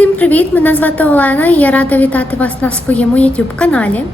Всім привіт! Мене звати Олена і я рада вітати вас на своєму YouTube каналі.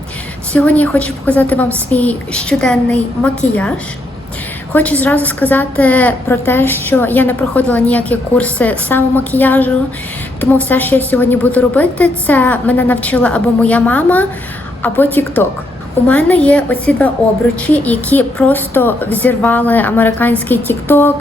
Сьогодні я хочу показати вам свій щоденний макіяж. Хочу зразу сказати про те, що я не проходила ніякі курси самомакіяжу, тому все, що я сьогодні буду робити, це мене навчила або моя мама, або TikTok. У мене є оці два обручі, які просто взірвали американський TikTok,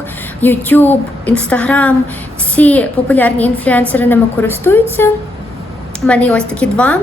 YouTube, Instagram. Всі популярні інфлюенсери ними користуються. У мене є ось такі два.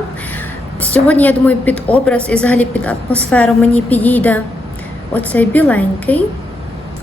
Сьогодні, я думаю, під образ і взагалі під атмосферу мені підійде оцей біленький.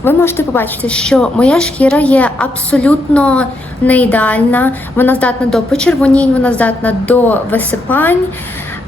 Ви можете побачити, що моя шкіра є абсолютно не ідеальна. Вона здатна до почервонінь, вона здатна до висипань.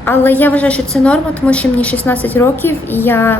Але я вважаю, що це норма, тому що мені 16 років і я,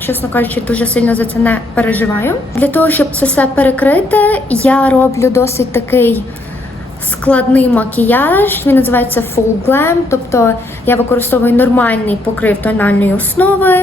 чесно кажучи, дуже сильно за це не переживаю. Для того, щоб це все перекрити, я роблю досить такий складний макіяж. Він називається Full Glam, тобто я використовую нормальний покрив тональної основи.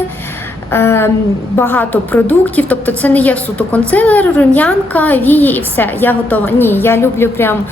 ем, Багато продуктів, тобто це не є суто консилер, рум'янка, вії і все. Я готова. Ні, я люблю прям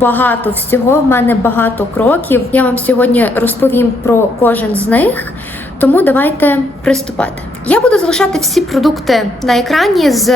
багато всього. В мене багато кроків. Я вам сьогодні розповім про кожен з них. Тому давайте приступати. Я буду залишати всі продукти на екрані з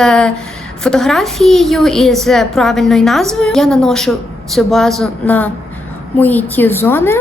фотографією і з правильною назвою. Я наношу цю базу на мої ті зони.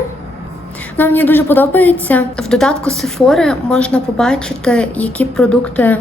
Вона мені дуже подобається. В додатку Sephora можна побачити, які продукти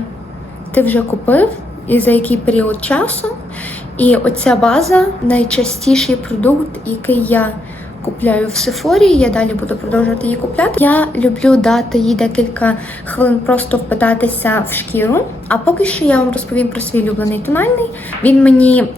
ти вже купив і за який період часу. І оця база найчастіший продукт, який я купляю в Сефорі. Я далі буду продовжувати її купляти. Я люблю дати їй декілька хвилин просто впитатися в шкіру. А поки що я вам розповім про свій улюблений тональний. Він мені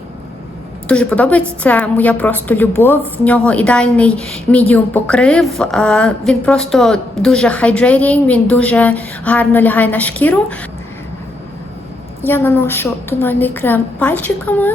Дуже подобається це моя просто любов. В нього ідеальний мідіум покрив. Е, Він просто дуже хайдрейдінг, він дуже гарно лягає на шкіру. Я наношу тональний крем пальчиками.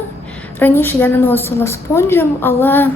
Раніше я наносила спонжем, але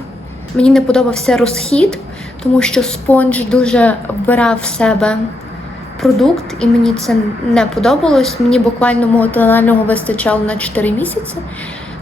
мені не подобався розхід, тому що спонж дуже вбирав в себе продукт, і мені це не подобалось. Мені буквально мого тонального вистачало на 4 місяці.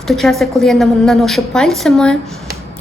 В той час, коли я наношу пальцями,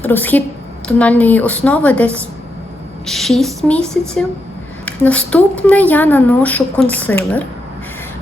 розхід тональної основи десь 6 місяців. Наступне я наношу консилер.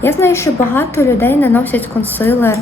Я знаю, що багато людей наносять консилер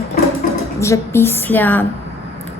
вже після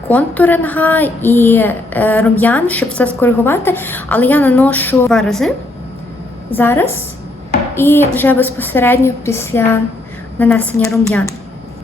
контуринга і е, рум'ян, щоб все скоригувати. Але я наношу два рази зараз і вже безпосередньо після нанесення рум'ян.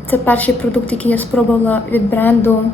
Це перший продукт, який я спробувала від бренду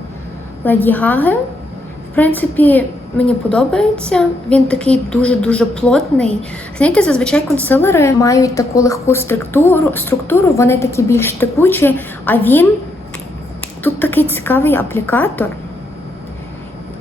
Lady Gaga. В принципі, мені подобається. Він такий дуже-дуже плотний. Знаєте, зазвичай консилери мають таку легку структуру, структуру, вони такі більш текучі, а він тут такий цікавий аплікатор.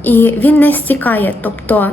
І він не стікає, тобто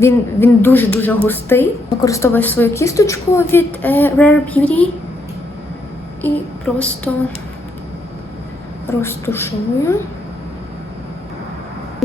він, він дуже-дуже густий. Використовую свою кісточку від е, Rare Beauty і просто розтушую.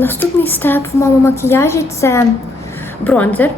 Наступний степ в моєму макіяжі це бронзер.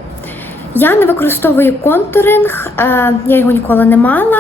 Я не використовую контуринг, е, я його ніколи не мала.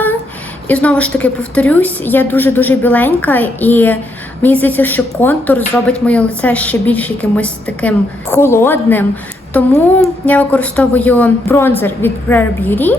І знову ж таки повторюсь, я дуже-дуже біленька, і мені здається, що контур зробить моє лице ще більш якимось таким холодним. Тому я використовую бронзер від Rare Beauty.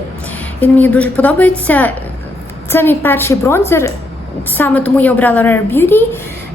Він мені дуже подобається. Це мій перший бронзер, саме тому я обрала Rare Beauty.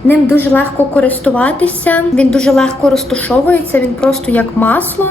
Ним дуже легко користуватися, він дуже легко розташовується, він просто як масло.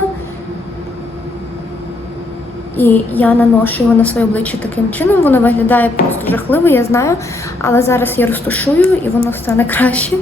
І я наношу його на своє обличчя таким чином. Воно виглядає просто жахливо, я знаю. Але зараз я розташую і воно стане краще.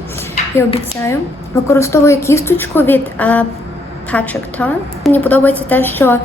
Я обіцяю. Використовую кісточку від е, Patrick Ta. Мені подобається те, що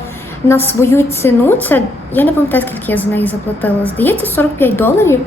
на свою ціну це я не пам'ятаю, скільки я за неї заплатила. Здається, 45 доларів.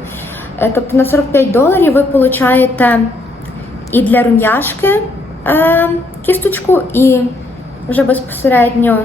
Е, Тобто на 45 доларів ви получаєте і для рум'яшки е, кісточку, і вже безпосередньо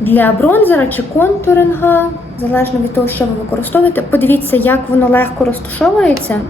для бронзера чи контуринга, залежно від того, що ви використовуєте. Подивіться, як воно легко розташовується.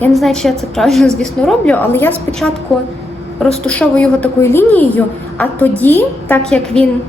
Я не знаю, чи я це правильно, звісно, роблю, але я спочатку розташовую його такою лінією, а тоді, так як він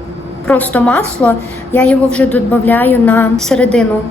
просто масло, я його вже додаю на середину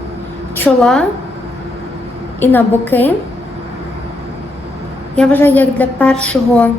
чола і на боки. Я вважаю, як для першого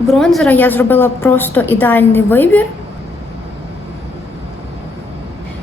бронзера я зробила просто ідеальний вибір.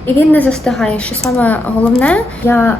І він не застигає. Що саме головне, я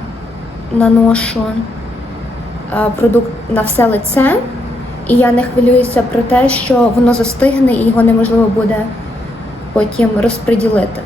наношу е, продукт на все лице, і я не хвилююся про те, що воно застигне і його неможливо буде потім розподілити.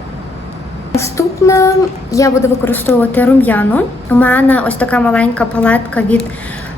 Наступне я буду використовувати рум'яну. У мене ось така маленька палетка від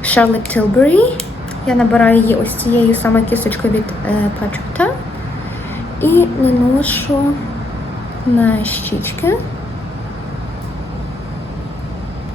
Charlotte Tilbury. Я набираю її ось цією саме кісточкою від е, Patrick і наношу на щічки.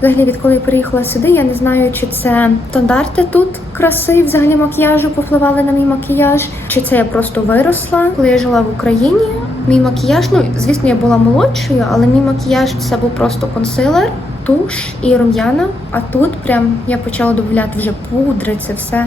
Взагалі, відколи я приїхала сюди, я не знаю, чи це стандарти тут краси, взагалі макіяжу попливали на мій макіяж, чи це я просто виросла. Коли я жила в Україні, мій макіяж, ну звісно, я була молодшою, але мій макіяж це був просто консилер, туш і рум'яна. А тут прям я почала додавати вже пудри, це все.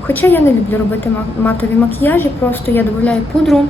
Хоча я не люблю робити матові макіяжі, просто я додаю пудру,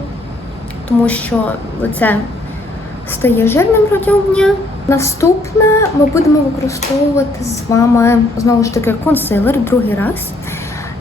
тому що лице стає жирним протягом дня. Наступне ми будемо використовувати з вами знову ж таки консилер другий раз.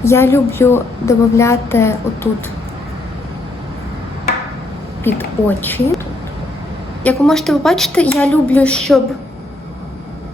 Я люблю додати отут під очі. Як ви можете побачити, я люблю, щоб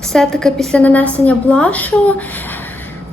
все-таки після нанесення блашу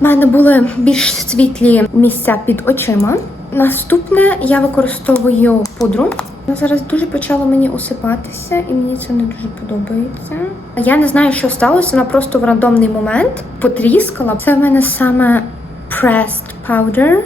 в мене були більш світлі місця під очима. Наступне я використовую пудру. Вона зараз дуже почала мені усипатися, і мені це не дуже подобається. Я не знаю, що сталося. Вона просто в рандомний момент потріскала. Це в мене саме pressed powder.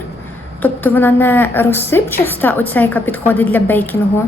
Тобто вона не розсипчаста, оця, яка підходить для бейкінгу,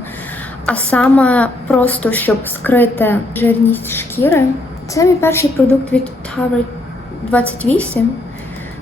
а саме просто щоб скрити жирність шкіри. Це мій перший продукт від Tower 28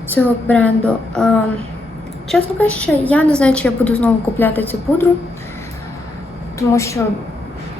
цього бренду. Е, Чесно кажучи, я не знаю, чи я буду знову купляти цю пудру, тому що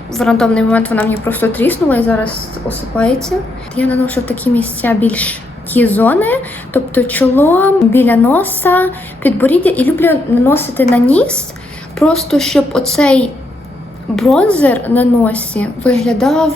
в рандомний момент вона мені просто тріснула і зараз осипається. Я наношу такі місця більш ті зони, тобто чоло, біля носа, підборіддя, і люблю наносити на ніс, просто щоб оцей бронзер на носі виглядав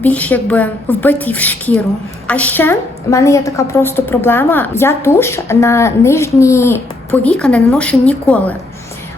більш якби вбитий в шкіру. А ще в мене є така просто проблема. Я туш на нижні повіка не наношу ніколи.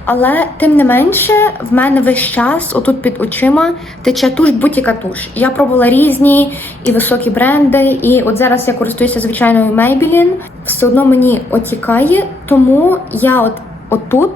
Але тим не менше, в мене весь час, отут під очима, тече туш, будь-яка туш. Я пробувала різні і високі бренди, і от зараз я користуюся звичайною Maybelline. Все одно мені отікає, тому я от отут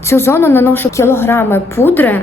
в цю зону наношу кілограми пудри,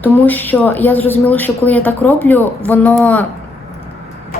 тому що я зрозуміла, що коли я так роблю, воно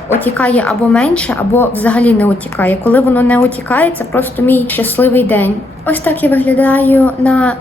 отікає або менше, або взагалі не отікає. Коли воно не отікає, це просто мій щасливий день. Ось так я виглядаю на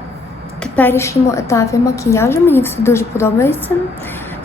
теперішньому етапі макіяжу. Мені все дуже подобається.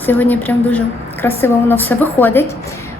Сьогодні прям дуже красиво воно все виходить.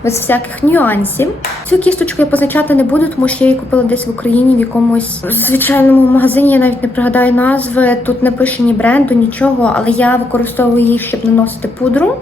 Без всяких нюансів. Цю кісточку я позначати не буду, тому що я її купила десь в Україні в якомусь звичайному магазині. Я навіть не пригадаю назви. Тут не пише ні бренду, нічого, але я використовую її, щоб наносити пудру.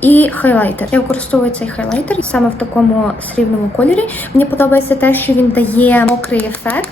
І хайлайтер. Я використовую цей хайлайтер саме в такому срібному кольорі. Мені подобається те, що він дає мокрий ефект,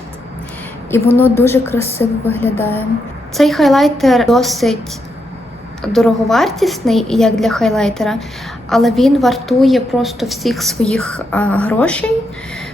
і воно дуже красиво виглядає. Цей хайлайтер досить дороговартісний, як для хайлайтера, але він вартує просто всіх своїх а, грошей,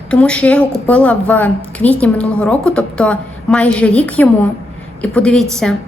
тому що я його купила в квітні минулого року, тобто майже рік йому. І подивіться,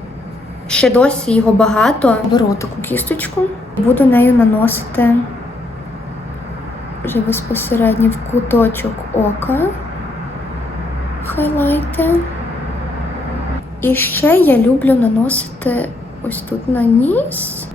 ще досі його багато. Беру таку кісточку, буду нею наносити вже безпосередньо в куточок ока хайлайти. І ще я люблю наносити ось тут на ніс.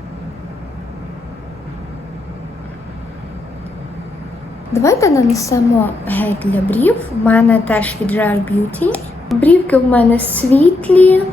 Давайте нанесемо гель для брів. У мене теж від Rare Beauty. Брівки в мене світлі.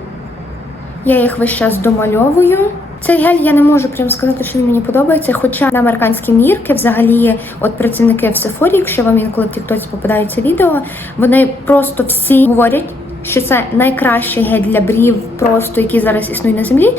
Я їх весь час домальовую. Цей гель я не можу прям сказати, що він мені подобається. Хоча на американські мірки, взагалі, от працівники в Sephora, якщо вам інколи в тіктоці попадаються відео, вони просто всі говорять, що це найкращий гель для брів, просто який зараз існує на землі.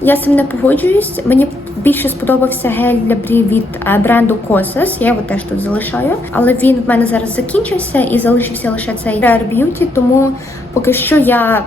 Я цим не погоджуюсь. Мені більше сподобався гель для брів від е, бренду Kosas. Я його теж тут залишаю. Але він в мене зараз закінчився і залишився лише цей Rare Beauty, тому поки що я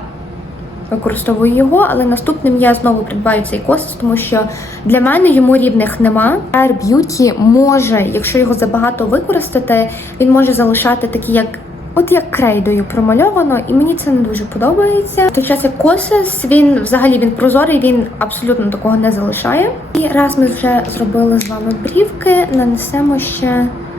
використовую його, але наступним я знову придбаю цей косис, тому що для мене йому рівних нема. Air Beauty може, якщо його забагато використати, він може залишати такі як От як крейдою промальовано, і мені це не дуже подобається. В той час як косис, він взагалі він прозорий, він абсолютно такого не залишає. І раз ми вже зробили з вами брівки, нанесемо ще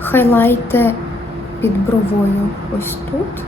хайлайти під бровою. Ось тут.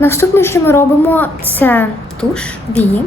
Наступне, що ми робимо, це туш вії.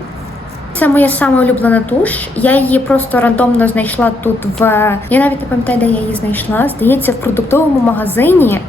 Це моя саме улюблена туш. Я її просто рандомно знайшла тут в. Я навіть не пам'ятаю, де я її знайшла. Здається, в продуктовому магазині.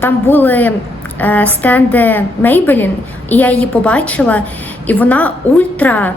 Там були е, стенди Maybelline, і я її побачила. І вона ультра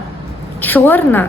чорна.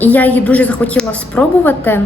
І я її дуже захотіла спробувати.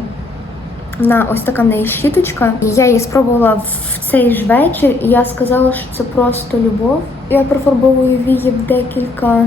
На ось така в неї щіточка. Я її спробувала в цей ж вечір, і я сказала, що це просто любов. Я профарбовую вії в декілька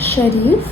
шарів.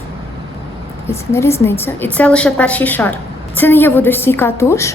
І це не різниця. І це лише перший шар. Це не є водостійка туш.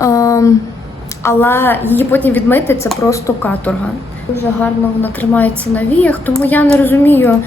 Ем, але її потім відмити це просто каторга. Дуже гарно вона тримається на віях, тому я не розумію,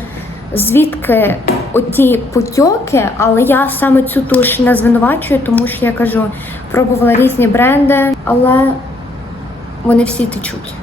звідки оті потьоки, але я саме цю туш не звинувачую, тому що я кажу, пробувала різні бренди, але вони всі течуть.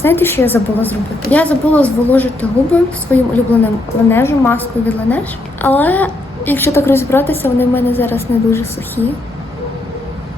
Знаєте, що я забула зробити? Я забула зволожити губи своїм улюбленим ленежем, маскою від ленеж. Але якщо так розібратися, вони в мене зараз не дуже сухі.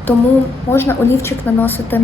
Тому можна олівчик наносити.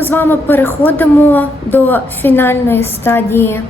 З вами переходимо до фінальної стадії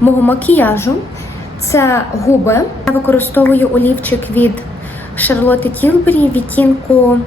мого макіяжу. Це губи. Я використовую олівчик від Charlotte Tilbury відтінку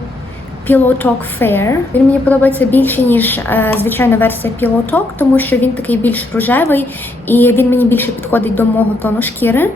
Pillow Talk Fair. Він мені подобається більше, ніж е, звичайна версія Pillow Talk, тому що він такий більш рожевий і він мені більше підходить до мого тону шкіри.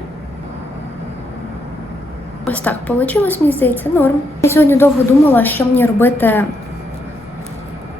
Ось так вийшло, мені здається, норм. Я сьогодні довго думала, що мені робити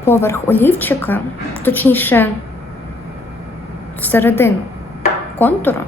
поверх олівчика, точніше, всередину контура.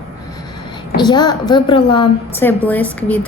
Я вибрала цей блиск від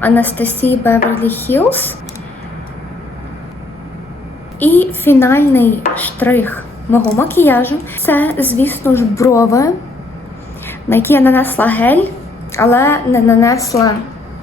Анастасії Beverly Hills. І фінальний штрих мого макіяжу це, звісно ж, брови, на які я нанесла гель, але не нанесла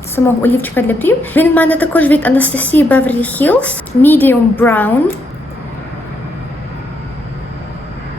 самого олівчика для брів. Він в мене також від Анастасії Beverly Hills Medium Brown.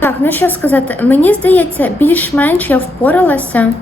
Так, ну що сказати, мені здається, більш-менш я впоралася,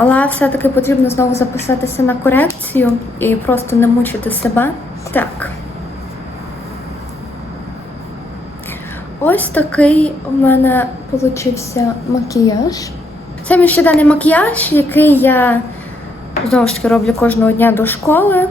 але все-таки потрібно знову записатися на корекцію і просто не мучити себе. Так. Ось такий у мене получився макіяж. Це мій щоденний макіяж, який я знову ж таки роблю кожного дня до школи.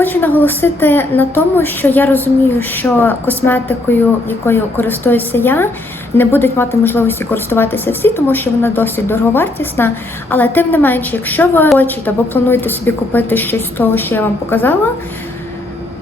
Хочу наголосити на тому, що я розумію, що косметикою, якою користуюся я, не будуть мати можливості користуватися всі, тому що вона досить дороговартісна. Але тим не менше, якщо ви хочете або плануєте собі купити щось з того, що я вам показала,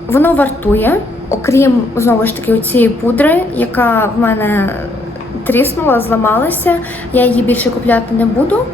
воно вартує, окрім знову ж таки цієї пудри, яка в мене тріснула, зламалася. Я її більше купляти не буду.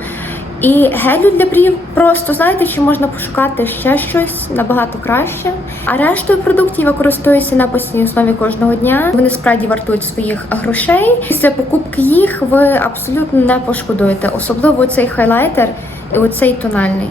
І гелю для брів просто знаєте, що можна пошукати ще щось набагато краще. А рештою продуктів я користуюся на постійній основі кожного дня. Вони справді вартують своїх грошей. Після покупки їх ви абсолютно не пошкодуєте, особливо цей хайлайтер і оцей тональний.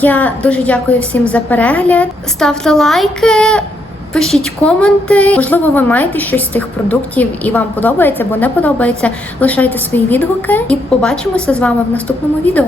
Я дуже дякую всім за перегляд. Ставте лайки, пишіть коменти. Можливо, ви маєте щось з тих продуктів і вам подобається або не подобається. Лишайте свої відгуки і побачимося з вами в наступному відео.